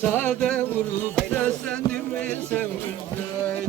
Sade vurup seslendim mi sevmüzden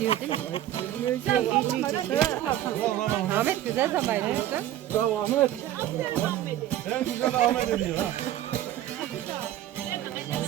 Diyor değil mi? Güzel Ahmet güzel zabaydı. Ya Ahmet. En güzel Ahmet ediyor ha.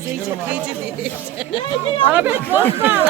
Zeynep iyice bir Ahmet bozma.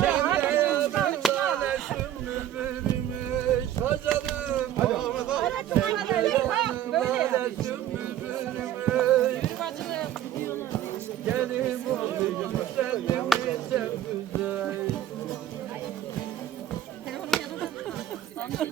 Sen de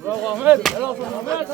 Bravo Ahmet. Helal olsun Ahmet.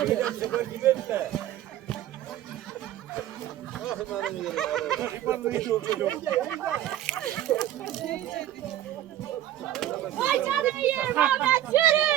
Ay canım yerim Ahmet. Yürü.